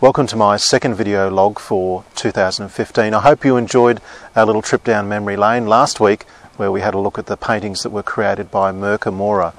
Welcome to my second video log for 2015. I hope you enjoyed our little trip down memory lane last week where we had a look at the paintings that were created by Mirka Mora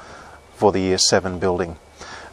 for the Year 7 building.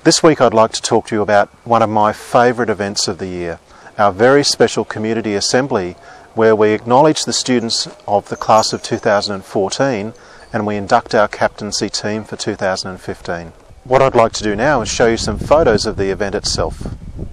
This week I'd like to talk to you about one of my favourite events of the year, our very special community assembly where we acknowledge the students of the class of 2014 and we induct our captaincy team for 2015. What I'd like to do now is show you some photos of the event itself.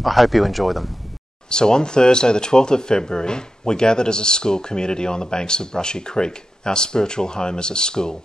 I hope you enjoy them. So on Thursday the 12th of February we gathered as a school community on the banks of Brushy Creek, our spiritual home as a school.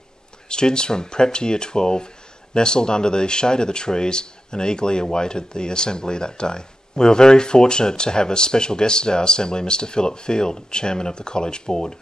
Students from Prep to Year 12 nestled under the shade of the trees and eagerly awaited the assembly that day. We were very fortunate to have a special guest at our assembly, Mr. Philip Field, Chairman of the College Board.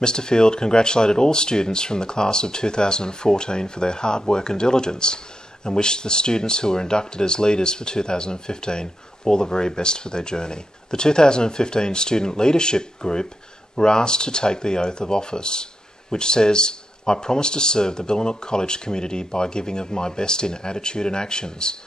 Mr. Field congratulated all students from the class of 2014 for their hard work and diligence and wish the students who were inducted as leaders for 2015 all the very best for their journey. The 2015 Student Leadership Group were asked to take the oath of office, which says, I promise to serve the Billanook College community by giving of my best in attitude and actions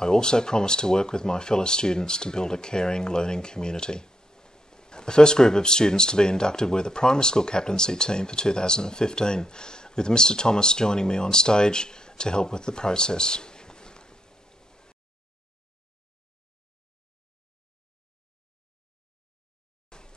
I also promise to work with my fellow students to build a caring learning community. The first group of students to be inducted were the primary school captaincy team for 2015, with Mr Thomas joining me on stage to help with the process.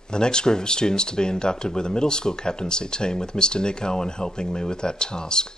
The next group of students to be inducted were the middle school captaincy team with Mr Nick Owen helping me with that task.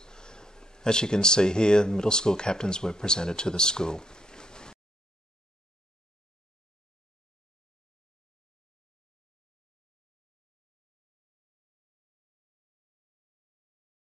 As you can see here, middle school captains were presented to the school.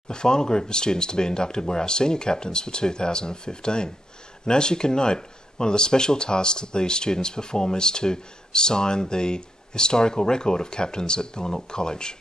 The final group of students to be inducted were our senior captains for 2015. And as you can note, one of the special tasks that these students perform is to sign the historical record of captains at Billanook College.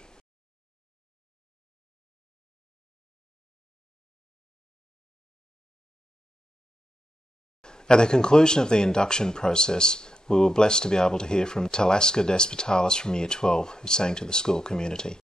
At the conclusion of the induction process, we were blessed to be able to hear from Talaska Despitalis from Year 12, who sang to the school community.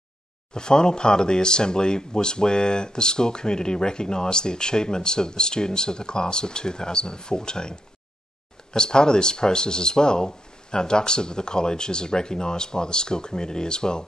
The final part of the assembly was where the school community recognised the achievements of the students of the class of 2014. As part of this process as well, our Dux of the college is recognised by the school community as well.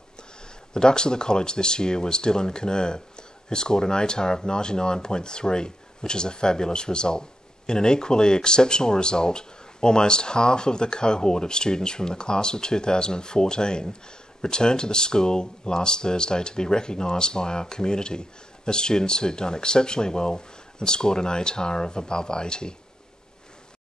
The Dux of the college this year was Dylan Kinner, who scored an ATAR of 99.3, which is a fabulous result. In an equally exceptional result, almost half of the cohort of students from the class of 2014 returned to the school last Thursday to be recognised by our community as students who'd done exceptionally well and scored an ATAR of above 80.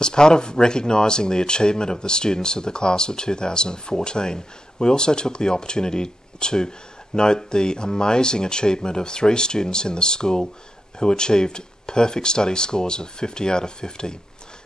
As part of recognising the achievement of the students of the class of 2014, we also took the opportunity to note the amazing achievement of three students in the school who achieved perfect study scores of 50 out of 50.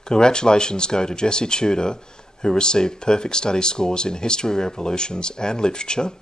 Congratulations go to Jessie Tudor, who received perfect study scores in History Revolutions and Literature,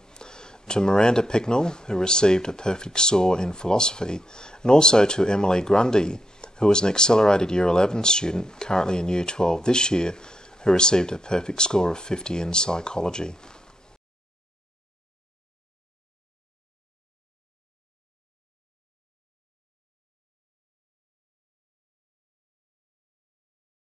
to Miranda Picknell, who received a perfect score in Philosophy, and also to Emily Grundy, who was an accelerated Year 11 student, currently in Year 12 this year, who received a perfect score of 50 in Psychology.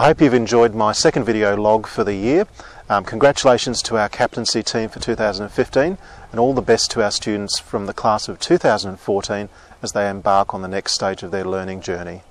I hope you've enjoyed my second video log for the year. Um, congratulations to our captaincy team for 2015 and all the best to our students from the class of 2014 as they embark on the next stage of their learning journey.